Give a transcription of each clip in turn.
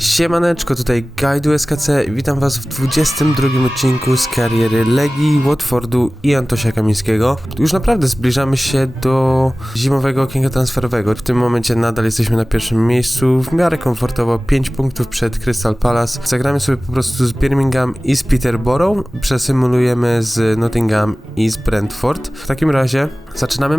Siemaneczko, tutaj Gajdu SKC witam was w 22 odcinku z kariery Legii, Watfordu i Antosia Kamińskiego. Już naprawdę zbliżamy się do zimowego okienka transferowego. W tym momencie nadal jesteśmy na pierwszym miejscu, w miarę komfortowo, 5 punktów przed Crystal Palace. Zagramy sobie po prostu z Birmingham i z Peterborough, przesymulujemy z Nottingham i z Brentford. W takim razie zaczynamy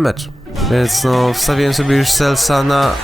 mecz. Więc no, wstawiłem sobie już Celsa na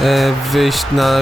e, wyjść na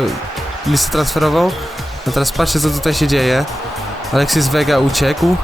listę transferową. No teraz patrzcie co tutaj się dzieje. Alexis Vega uciekł.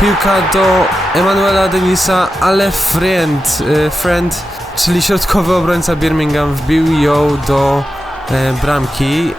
Piłka do Emanuela Denisa, ale friend, e, friend, czyli środkowy obrońca Birmingham wbił ją do e, bramki.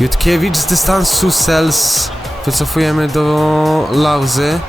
Jutkiewicz z dystansu Sels. Wycofujemy do Lauzy.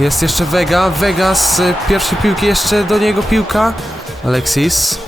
Jest jeszcze Vega. Vega z pierwszej piłki jeszcze do niego piłka. Alexis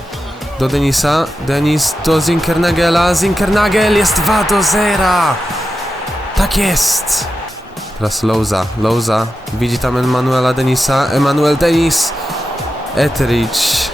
do Denisa. Denis do Zinkernagela. Zinkernagel jest 2 do 0. Tak jest. Teraz Louza. Louza widzi tam Emanuela Denisa. Emanuel Denis. Etheridge.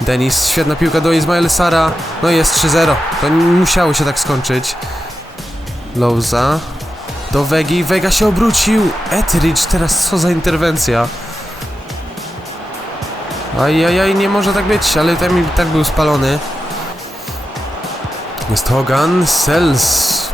Denis, świetna piłka do Ismail Sara. No jest 3-0. To musiało się tak skończyć. Louza. Do Wegi. Vega się obrócił. Etheridge, teraz co za interwencja. Ajajaj, nie może tak być, ale ten mi tak był spalony. Jest Hogan, Sels.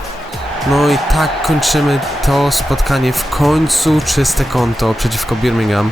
No i tak kończymy to spotkanie. W końcu czyste konto przeciwko Birmingham.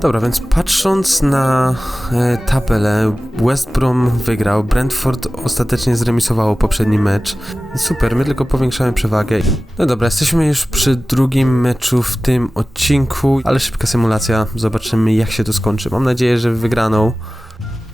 Dobra, więc patrząc na e, tabelę, West Brom wygrał, Brentford ostatecznie zremisowało poprzedni mecz. Super, my tylko powiększamy przewagę. No dobra, jesteśmy już przy drugim meczu w tym odcinku, ale szybka symulacja, zobaczymy jak się to skończy. Mam nadzieję, że wygraną.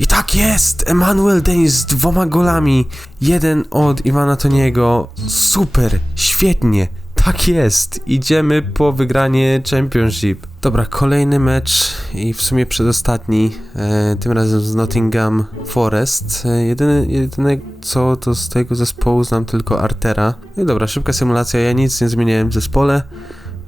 I tak jest! Emanuel Denis z dwoma golami. Jeden od Iwana Toniego. Super, świetnie. Tak jest, idziemy po wygranie Championship. Dobra, kolejny mecz i w sumie przedostatni, e, tym razem z Nottingham Forest. E, jedyne, jedyne co to z tego zespołu znam tylko Artera. No dobra, szybka symulacja, ja nic nie zmieniałem w zespole,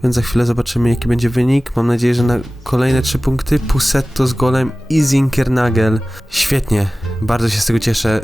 więc za chwilę zobaczymy jaki będzie wynik. Mam nadzieję, że na kolejne trzy punkty Pusetto z golem i Zinkernagel. Świetnie, bardzo się z tego cieszę.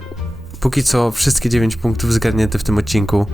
Póki co wszystkie 9 punktów zgarnięte w tym odcinku.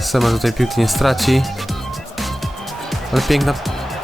Sema tutaj piłki nie straci. Ale piękna,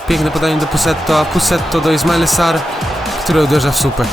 piękne podanie do Pusetto, a Pusetto do Ismail Sar, który uderza w słupek.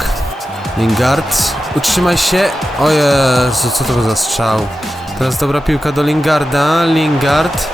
Lingard, utrzymaj się. O Jezu, co to był za strzał. Teraz dobra piłka do Lingarda. Lingard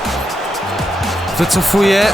wycofuje.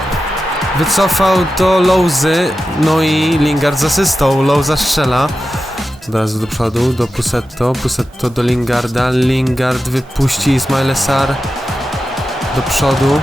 Wycofał do Louzy. No i Lingard z asystą. Louza strzela. Od razu do przodu, do Pusetto, Pusetto do Lingarda, Lingard wypuści Ismail Sar do przodu.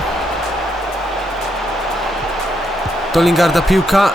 Do Lingarda piłka.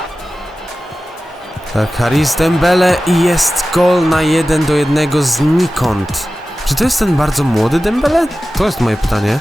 Tak, Haris Dembele i jest gol na 1 do 1 znikąd. Czy to jest ten bardzo młody Dembele? To jest moje pytanie.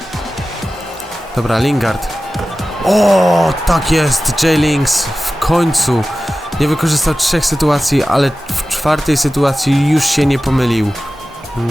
Dobra, Lingard. O, tak jest, J-Links w końcu. Nie wykorzystał trzech sytuacji, ale w czwartej sytuacji już się nie pomylił.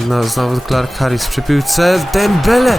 No, znowu Clark Harris przy piłce. Dembele!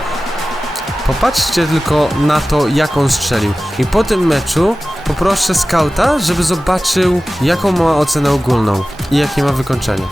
Popatrzcie tylko na to, jak on strzelił. I po tym meczu poproszę skauta, żeby zobaczył, jaką ma ocenę ogólną i jakie ma wykończenie.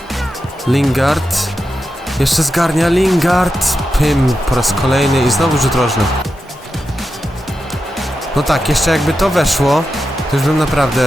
Lingard. Jeszcze zgarnia Lingard. Pym po raz kolejny i znowu rzut rożny. No tak, jeszcze jakby to weszło, to już bym naprawdę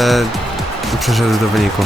przeszedł do wyniku.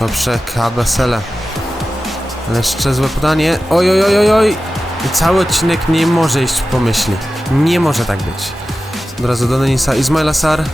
Dobrze, Kabesele. Ale jeszcze złe podanie. Oj, oj, oj, oj, oj. Cały odcinek nie może iść po myśli. Nie może tak być. Od razu do Denisa. Ismaila Sar.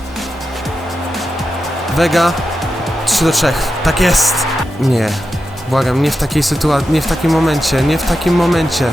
Vega. 3 do 3. Tak jest. Nie. Błagam, nie w takiej sytuacji, nie w takim momencie, nie w takim momencie.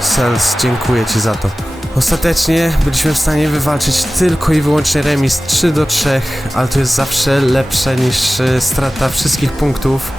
Sels, dziękuję Ci za to. Ostatecznie byliśmy w stanie wywalczyć tylko i wyłącznie remis 3 do 3, ale to jest zawsze lepsze niż e, strata wszystkich punktów.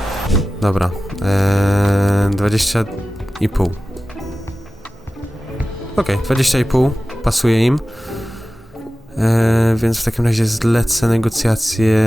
Dobra, eee, 20 i pół. Okej, okay, 20 i pół, pasuje im. Eee, więc w takim razie zlecę negocjacje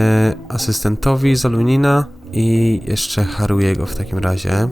asystentowi Zalunina i jeszcze Harujego w takim razie.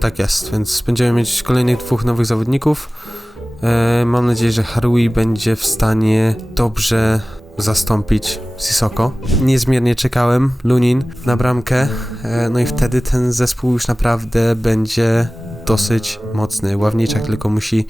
Tak jest, więc będziemy mieć kolejnych dwóch nowych zawodników. E, mam nadzieję, że Harui będzie w stanie dobrze zastąpić Sisoko. Niezmiernie czekałem, Lunin, na bramkę, e, no i wtedy ten zespół już naprawdę będzie dosyć mocny. Ławniczak tylko musi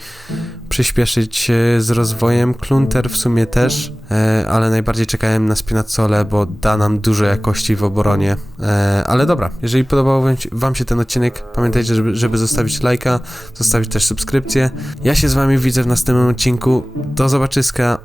przyspieszyć z rozwojem, Klunter w sumie też, e, ale najbardziej czekałem na Spinazzole, bo da nam dużo jakości w obronie. E, ale dobra, jeżeli podobał wam się- wam się ten odcinek, pamiętajcie, żeby, żeby zostawić lajka, zostawić też subskrypcję. Ja się z wami widzę w następnym odcinku. Do zobaczyska.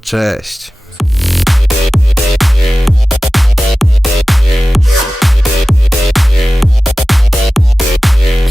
Cześć.